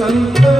संत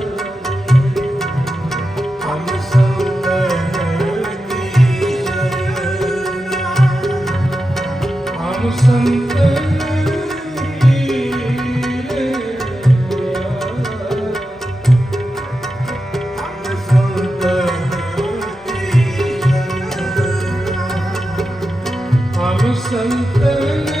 संतन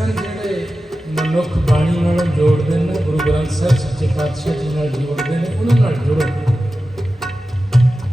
ਸਨ ਜਿਹੜੇ ਮਨੁੱਖ ਬਾਣੀ ਨਾਲ ਜੋੜਦੇ ਨੇ, ਗੁਰੂ ਗ੍ਰੰਥ ਸਾਹਿਬ ਸੱਚੇ ਪਾਤਸ਼ਾਹ ਜੀ ਨਾਲ ਜੋੜਦੇ ਨੇ, ਉਹਨਾਂ ਨਾਲ ਜੁੜੋ।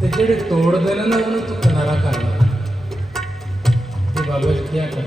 ਤੇ ਜਿਹੜੇ ਤੋੜਦੇ ਨੇ ਨਾ, ਉਹਨਾਂ ਤੋਂ ਕਿਨਾਰਾ ਕਰ ਲਓ। ਤੇ ਬਾਬਾ ਜੀ ਕੀ ਕਰਦੇ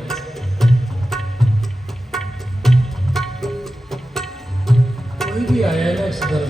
ਕੋਈ ਵੀ ਆਇਆ ਨਾ ਇਸ ਦਰ,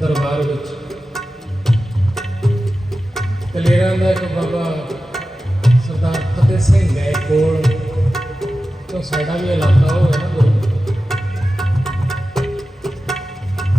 ਦਰਬਾਰ ਵਿੱਚ, ਕਲੇਰਾਂ ਦਾ ਇੱਕ ਬਾਬਾ ਸਰਦਾਰ ਫਤਿਹ ਸਿੰਘ ਹੈ ਕੋਲ। ਤੋਂ ਸਾਡਾ ਵੀ ਇਲਾਕਾ ਉਹ ਹੈ ਨਾ ਗੁਰੂ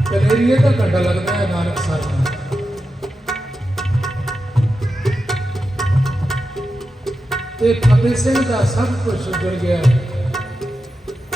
ਕਲੇਰੀਏ ਦਾ ਘੰਟਾ ਲੱਗਦਾ ਹੈ ਨਾਨਕ ਸਾਹਿਬ ਨੂੰ ਤੇ ਫਤਿਹ ਸਿੰਘ ਦਾ ਸਭ ਕੁਝ ਜੁੜ ਗਿਆ।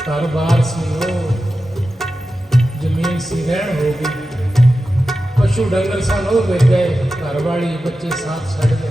ਘਰ-ਬਾਰ ਸੀ ਉਹ। ਜ਼ਮੀਨ ਸੀ, ਰਹਿਣ ਹੋ ਗਈ। ਪਸ਼ੂ ਡੰਗਰ ਸਨ ਉਹ ਵੇਚ ਗਏ ਘਰ ਵਾਲੀ ਬੱਚੇ ਸਾਥ ਛੱਡ ਗਏ।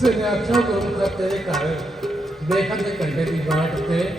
ਇਸ ਨੇ ਆਖਿਆ ਗੁਰੂ ਦਾ ਤੇਰੇ ਘਰ ਦੇਖਣ ਦੇ ਘੰਟੇ ਦੀ ਬਾਟ ਤੇ।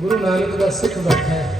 ਗੁਰੂ ਨਾਨਕ ਦਾ ਸਿੱਖ ਬੈਠਾ ਹੈ।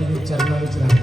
ਜੀ ਦੇ ਚਰਨਾਂ ਵਿੱਚ ਰੱਖ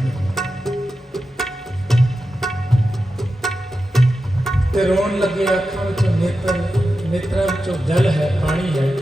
ਤੇ ਰੋਣ ਲੱਗੇ ਅੱਖਾਂ ਵਿੱਚੋਂ ਨੇਤਰ, ਨੇਤਰਾਂ ਵਿੱਚੋਂ ਜਲ ਹੈ, ਪਾਣੀ ਹੈ।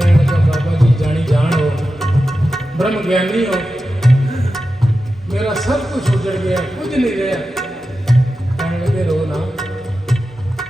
ਕਹਿਣ ਲੱਗਾ, ਬਾਬਾ ਜੀ, ਜਾਣੀ ਜਾਣ ਹੋ। ਬ੍ਰਹਮ ਗਿਆਨੀ ਹੋ। ਮੇਰਾ ਸਭ ਕੁਝ ਉਜੜ ਗਿਆ, ਕੁਝ ਨਹੀਂ ਰਿਹਾ। ਕਹਿਣ ਲੱਗੇ, ਰੋ ਨਾ।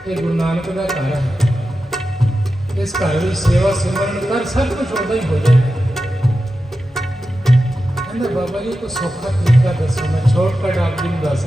ਇਹ ਗੁਰੂ ਨਾਨਕ ਦਾ ਘਰ ਹੈ। ਇਸ ਘਰ ਵਿੱਚ ਸੇਵਾ ਸਿਮਰਨ ਕਰ ਸਭ ਕੁਝ ਉਦਾਂ ਹੀ ਹੋ ਜਾਏਗਾ। ਕਹਿੰਦਾ, ਬਾਬਾ ਜੀ ਕੋਈ ਸੌਖਾ ਤਰੀਕਾ ਦੱਸੋ, ਮੈਂ ਸ਼ਾਰਟਕਟ ਆਪ ਜੀ ਨੂੰ ਦੱਸ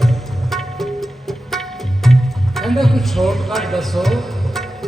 ਕਹਿੰਦਾ, ਕੋਈ ਸ਼ਾਰਟਕਟ ਦੱਸੋ,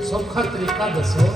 ਸੌਖਾ ਤਰੀਕਾ ਦੱਸੋ।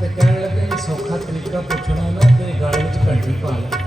ਤੇ ਕਹਿਣ ਲੱਗੇ, ਇਹ ਸੌਖਾ ਤਰੀਕਾ ਪੁੱਛਣਾ ਨਾ ਤੇ ਗਾਲੇ ਵਿੱਚ ਘੰਟੀ ਪਾ ਲੈ।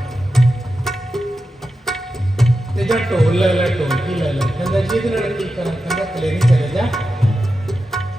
ਤੇ ਜਾਂ ਢੋਲ ਲੈ ਲੈ, ਢੋਲਕੀ ਲੈ ਲੈ। ਕਹਿੰਦਾ ਜੀ ਇਹਦੇ ਨਾਲ ਕੀ ਕਰਾਂ? ਕਹਿੰਦਾ ਕਲੇਰੀ ਚਲੇ ਜਾ।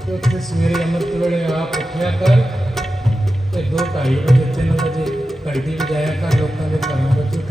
ਤੇ ਉੱਥੇ ਸਵੇਰੇ ਅੰਮ੍ਰਿਤ ਵੇਲੇ ਆਪ ਉੱਠਿਆ ਕਰ ਤੇ 2:30 ਵਜੇ 3 ਵਜੇ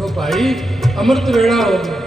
ਉਠੋ ਭਾਈ, ਅੰਮ੍ਰਿਤ ਵੇਲਾ ਹੋ ਗਿਆ।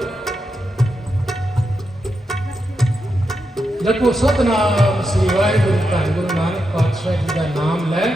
ਜਪੋ ਸਤਨਾਮ ਸ੍ਰੀ ਵਾਹਿਗੁਰੂ, ਧੰਨ ਗੁਰੂ ਨਾਨਕ ਪਾਤਸ਼ਾਹ ਜੀ ਦਾ ਨਾਮ ਲੈ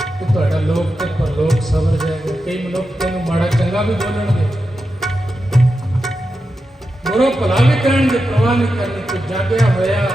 ਤੇ ਤੁਹਾਡਾ ਲੋਕ ਤੇ ਪਰਲੋਕ ਸਬਰ ਜਾਏਗਾ ਕਈ ਮਨੁੱਖ ਤੈਨੂੰ ਮਾੜਾ ਚੰਗਾ ਵੀ ਬੋਲਣਗੇ। ਬੁਰਾ ਭਲਾ ਵੀ ਕਹਿਣਗੇ ਪ੍ਰਵਾਹ ਨਹੀਂ ਕਰਨੀ ਤੂੰ ਜਾਗਿਆ ਹੋਇਆ।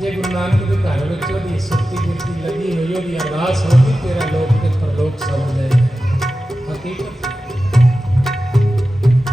ਜੇ ਗੁਰੂ ਨਾਨਕ ਦੇ ਘਰ ਵਿੱਚ ਉਹਦੀ ਸੁੱਤੀ ਗੁਰਤੀ ਲੱਗੀ ਹੋਈ, ਉਹਦੀ ਅਰਦਾਸ ਹੋਗੀ ਤੇਰਾ ਲੋਕ ਤੇ ਪਰਲੋਕ ਸਬਰ ਜਾਏਗਾ ਹਕੀਕਤ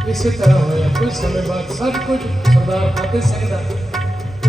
ਇਸੇ ਤਰ੍ਹਾਂ ਹੋਇਆ ਕੁਝ ਸਮੇਂ ਬਾਅਦ ਸਭ ਕੁਝ ਸਰਦਾਰ ਫਤਿਹ ਸਿੰਘ ਦਾ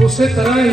ਉਸੇ ਤਰ੍ਹਾਂ ਹੀ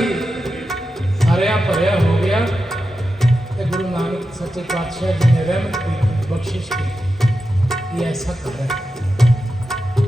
ਹਰਿਆ ਭਰਿਆ ਹੋ ਗਿਆ ਤੇ ਗੁਰੂ ਨਾਨਕ ਸੱਚੇ ਪਾਤਸ਼ਾਹ ਜੀ ਨੇ ਰਹਿਮਤ ਕੀਤੀ ਬਖਸ਼ਿਸ਼ ਕੀਤੀ ਇਹ ਐਸਾ ਘਰ ਹੈ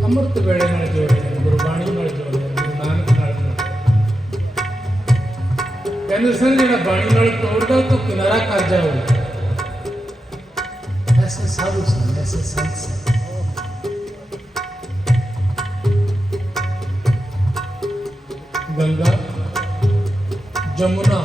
ਅੰਮ੍ਰਿਤ ਵੇਲੇ ਨਾਲ ਜੋੜਿਆ ਗੁਰਬਾਣੀ ਨਾਲ ਜੋੜਿਆ ਗੁਰੂ ਨਾਨਕ ਨਾਲ ਜੋੜਿਆ ਕਹਿੰਦੇ ਸਨ ਜਿਹੜਾ ਬਾਣੀ ਨਾਲ ਤੋੜਦਾ ਉਹ ਤੋਂ ਕਿਨਾਰਾ ਕਰ ਜਾਓ गंगा जमुना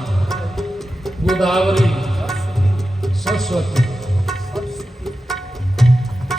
गोदावरी सरस्वती।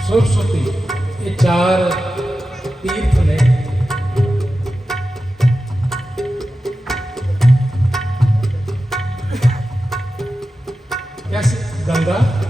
सरस्वती ये चार तीर्थ ने कैसे? गंगा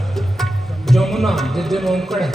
जमुना जिस दिन ओंकड़ है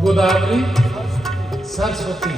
गोदावरी सरस्वती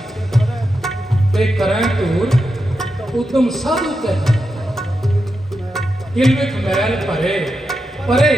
ते करें तूर उद्यम साधु कह किलवित मैल भरे परे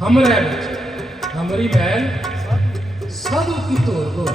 हमरे बिच हमरी मैल साधु की तोर को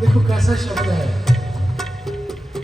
देखो कैसा शब्द है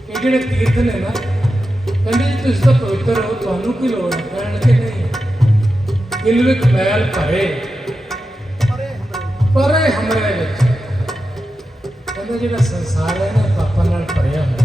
ये जेडे तीर्थ ने ना ਕਹਿੰਦੇ ਜੀ, ਤੁਸੀਂ ਤਾਂ ਪਵਿੱਤਰ ਹੋ, ਤੁਹਾਨੂੰ ਕੀ ਲੋੜ ਹੈ ਕਹਿਣ ਕਿ ਨਹੀਂ। ਕਿਲਵਿਕ ਮੈਲ ਭਰੇ। ਪਰੇ ਹਮਰੇ ਵਿੱਚ। ਕਹਿੰਦੇ ਜਿਹੜਾ ਸੰਸਾਰ ਹੈ ਨਾ, ਪਾਪਾਂ ਨਾਲ ਭਰਿਆ ਹੋਇਆ।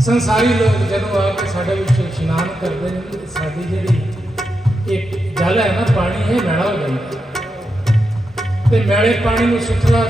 ਸੰਸਾਰੀ ਲੋਕ ਜਦੋਂ ਆ ਕੇ ਸਾਡੇ ਵਿੱਚ ਇਸ਼ਨਾਨ ਕਰਦੇ ਨੇ, ਤੇ ਸਾਡੀ ਜਿਹੜੀ ਇਹ ਜਲ ਹੈ ਨਾ, ਪਾਣੀ, ਇਹ ਮੈਲਾ ਹੋ ਜਾਂਦਾ। ਤੇ ਮੈਲੇ ਪਾਣੀ ਨੂੰ ਸੁਥਰਾ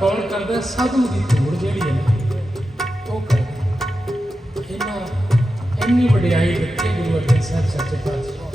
ਕੌਣ ਕਰਦਾ? ਸਾਧੂ ਦੀ ਧੂੜ ਜਿਹੜੀ ਹੈ ਇਹਨਾਂ ਵਡਿਆਈ ਦਿੱਤੀ ਗੁਰੂ ਅਰਜਨ ਸਾਹਿਬ ਸੱਚੇ ਪਾਤਸ਼ਾਹ।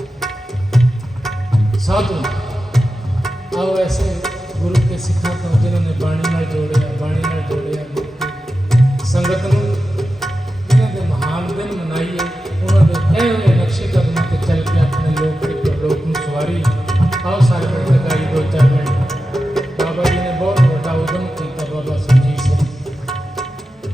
ਸਾਧੂ, ਆਓ ਐਸੇ ਗੁਰੂ ਕੇ ਸਿੱਖਾਂ ਤੋਂ ਜਿਨ੍ਹਾਂ ਨੇ ਬਾਣੀ ਨਾਲ ਜੋੜਿਆ, ਬਾਣੀ ਨਾਲ ਜੋੜਿਆ। ਸੰਗਤ ਨੂੰ ਇਹਨਾਂ ਦੇ ਮਹਾਨ ਦਿਨ ਮਨਾਈਏ, ਉਹਨਾਂ ਦੇ ਕਹੇ ਹੋਏ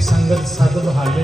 ਆਪੇ ਸੰਗਤ ਸਦ ਬਹਾਲੇ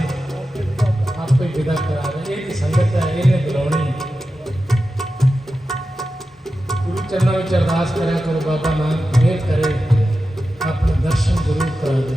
ਆਪੇ ਵਿਦਾ ਕਰਾਵੇ ਇਹਦੀ ਸੰਗਤ ਹੈ ਇਹਨੇ ਬੁਲਾਉਣੀ ਗੁਰੂ ਚਰਨਾਂ ਵਿੱਚ ਅਰਦਾਸ ਕਰਿਆ ਕਰੋ ਬਾਬਾ ਨਾਨਕ ਮਿਹਰ ਕਰੇ ਆਪਣੇ ਦਰਸ਼ਨ ਜ਼ਰੂਰ ਕਰਾ ਦੇ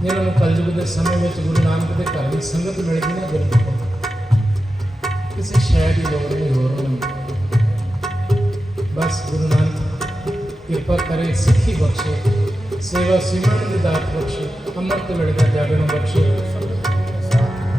ਜਿਹਨਾਂ ਨੂੰ ਕਲਯੁਗ ਦੇ ਸਮੇਂ ਵਿੱਚ ਗੁਰੂ ਨਾਨਕ ਦੇ ਘਰ ਦੀ ਸੰਗਤ ਮਿਲਦੀ ਨਾ ਗੁਰੂ ਕੋਲ ਕਿਸੇ ਸ਼ੈ ਦੀ ਲੋੜ ਨਹੀਂ ਹੋਰ ਨੂੰ ਬਸ ਗੁਰੂ ਨਾਨਕ ਕਿਰਪਾ ਕਰੇ ਸਿੱਖੀ ਬਖਸ਼ੇ ਸੇਵਾ ਸਿਮਰਨ ਦੀ ਦਾਤ ਬਖਸ਼ੇ ਅੰਮ੍ਰਿਤ ਵੇਲੇ ਦਾ ਜਾਗਰਣ ਬਖਸ਼ੇ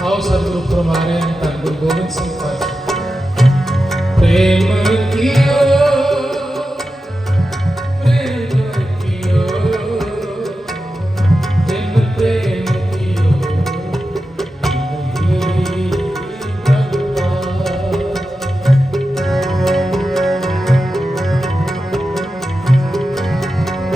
ਆਓ ਸਤਿਗੁਰੂ ਪਰਮਾਰੇ ਧੰਨ ਗੁਰੂ ਗੋਬਿੰਦ ਸਿੰਘ ਪਾਤਸ਼ਾਹ ਪ੍ਰੇਮ ਕੀਓ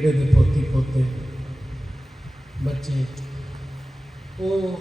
ਜਿਹੜੇ ਦੇ ਪੋਤੀ ਪੋਤੇ, ਬੱਚੇ, ਉਹ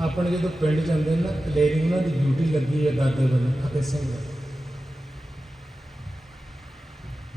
ਆਪਣੇ ਜਦੋਂ ਪਿੰਡ ਜਾਂਦੇ ਨਾ ਕਲੇਰੀ ਉਹਨਾਂ ਦੀ ਡਿਊਟੀ ਲੱਗੀ ਹੈ ਦਾਦੇ ਵੱਲੋਂ ਅਤੇ ਸਿੰਘ ਵੱਲੋਂ।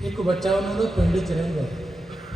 ਇੱਕ ਬੱਚਾ ਉਹਨਾਂ ਦਾ ਪਿੰਡ 'ਚ ਰਹਿੰਦਾ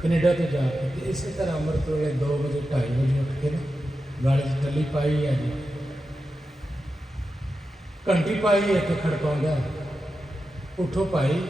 ਕੈਨੇਡਾ ਤੋਂ ਜਾ ਕੇ, ਤੇ ਇਸੇ ਤਰ੍ਹਾਂ ਅੰਮ੍ਰਿਤ ਵੇਲੇ 2 ਵਜੇ 2:30 ਵਜੇ ਉੱਠ ਕੇ ਨਾ, ਗਾਲੇ 'ਚ ਟੱਲੀ ਪਾਈ ਹੈ ਜੀ ਘੰਟੀ ਪਾਈ ਹੈ ਤੇ ਖੜਕਾਉਂਦਾ ਉਠੋ ਭਾਈ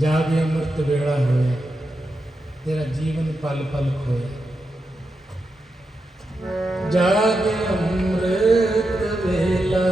ਜਾ ਵੀ ਅੰਮ੍ਰਿਤ ਵੇਲਾ ਹੋਇਆ ਤੇਰਾ ਜੀਵਨ ਪਲ ਪਲ ਖੋਇਆ ਜਾਗੇ ਅੰਮ੍ਰਿਤ ਵੇਲਾ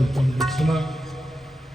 ਸਭਾ ਦਾ ਕੋਈ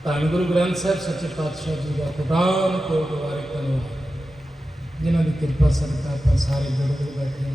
ਧੰਨ ਗੁਰੂ ਗ੍ਰੰਥ ਸਾਹਿਬ, ਸੱਚੇ ਪਾਤਸ਼ਾਹ ਜੀ ਦਾ ਕੋਟਾਨ ਕੋਟ ਵਾਰੇ ਧੰਨਵਾਦ। ਜਿਨ੍ਹਾਂ ਦੀ ਕਿਰਪਾ ਸਦਕਾ ਆਪਾਂ ਸਾਰੇ ਜੁੜੇ ਹੋਏ ਬੈਠੇ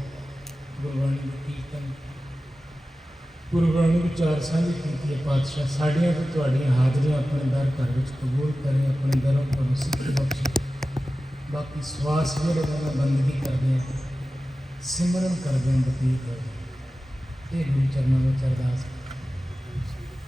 ਗੁਰਬਾਣੀ ਦੇ ਕੀਰਤਨ। ਗੁਰਬਾਣੀ ਵਿਚਾਰ ਸਾਂਝੀ ਕੀਤੀ ਹੈ ਪਾਤਸ਼ਾਹ, ਸਾਡੀਆਂ ਤੇ ਤੁਹਾਡੀਆਂ ਹਾਜ਼ਰੀਆਂ ਆਪਣੇ ਦਰ ਘਰ ਵਿੱਚ ਕਬੂਲ ਕਰੇ, ਆਪਣੇ ਦਰੋਂ ਤੋਂ ਸਿੱਖੀ ਬਖਸ਼ੇ। ਬਾਕੀ ਸਵਾਸ ਜਿਹੜੇ ਨਾਲ ਬੰਦਗੀ ਕਰਦੇ ਆ, ਸਿਮਰਨ ਕਰਦੇ ਹਾਂ ਬਤੀਤ ਇਹ ਗੁਰੂ ਚਰਨਾਂ ਵਿੱਚ ਅਰਦਾਸ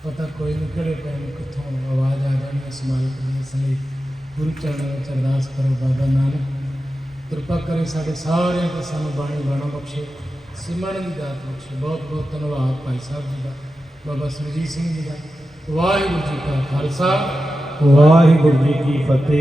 ਪਤਾ ਕੋਈ ਨਹੀਂ ਕਿਹੜੇ ਟਾਈਮ ਕਿੱਥੋਂ ਆਵਾਜ਼ ਆ ਜਾਣੀ ਹੈ ਇਸ ਮਾਲਕ ਦੀ ਇਸ ਲਈ ਗੁਰੂ ਚਰਨਾਂ ਵਿੱਚ ਅਰਦਾਸ ਕਰੋ ਬਾਬਾ ਨਾਨਕ। ਕਿਰਪਾ ਕਰੇ ਸਾਡੇ ਸਾਰਿਆਂ ਤੇ ਸਾਨੂੰ ਬਾਣੀ ਬਾਣਾ ਬਖਸ਼ੇ, ਸਿਮਰਨ ਦੀ ਦਾਤ ਬਖਸ਼ੇ। ਬਹੁਤ ਬਹੁਤ ਧੰਨਵਾਦ ਭਾਈ ਸਾਹਿਬ ਜੀ ਦਾ, ਬਾਬਾ ਸੁਰਜੀਤ ਸਿੰਘ ਜੀ ਦਾ। ਵਾਹਿਗੁਰੂ ਜੀ ਕਾ ਖਾਲਸਾ। ਵਾਹਿਗੁਰੂ ਜੀ ਕੀ ਫਤਿਹ।